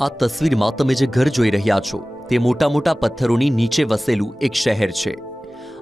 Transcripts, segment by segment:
આ તસવીરમાં તમે જે ઘર જોઈ રહ્યા છો, તે મોટા મોટા પથ્થરોની નીચે વસેલું એક શહેર છે.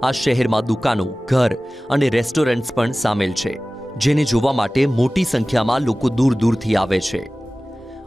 આ શહેરમાં દુકાનો, ઘર અને રેસ્ટોરન્ટ્સ પણ સામેલ છે, જેને જોવા માટે મોટી સંખ્યામાં લોકો દૂર દૂરથી આવે છે.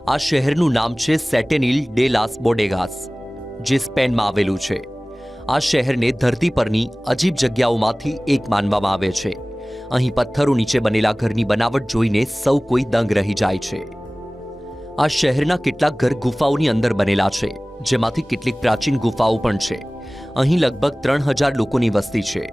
આ શહેરનું નામ છે સેટેનિલ ડે લાસ બોડેગાસ, જે સ્પેનમાં આવેલું છે. આ શહેરને ધરતી પરની અજીબ જગ્યાઓમાંથી એક માનવામાં આવે છે. અહીં પથ્થરો નીચે બનેલા ઘરની બનાવટ જોઈને સૌ કોઈ દંગ રહી જાય છે. આ શહેરના કેટલાક ઘર ગુફાઓની અંદર બનેલા છે, જેમાંથી કેટલીક પ્રાચીન ગુફાઓ પણ છે. અહીં લગભગ ત્રણ હજાર લોકોની વસ્તી છે.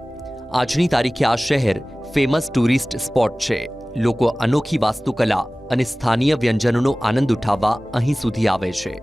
આજની તારીખે આ શહેર ફેમસ ટુરિસ્ટ સ્પોટ છે. લોકો અનોખી વાસ્તુકલા અને સ્થાનીય વ્યંજનોનો આનંદ ઉઠાવવા અહીં સુધી આવે છે.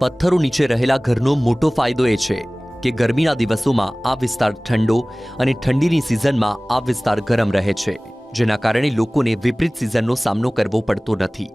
પથ્થરો નીચે રહેલા ઘરનો મોટો ફાયદો એ છે કે ગરમીના દિવસોમાં આ વિસ્તાર ઠંડો અને ઠંડીની સિઝનમાં આ વિસ્તાર ગરમ રહે છે. જેના કારણે લોકોને વિપરીત સિઝનનો સામનો કરવો પડતો નથી.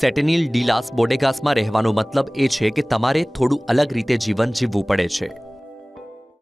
સેટેનિલ ડીલાસ બોડેગાસમાં રહેવાનો મતલબ એ છે કે તમારે થોડું અલગ રીતે જીવન જીવવું પડે છે.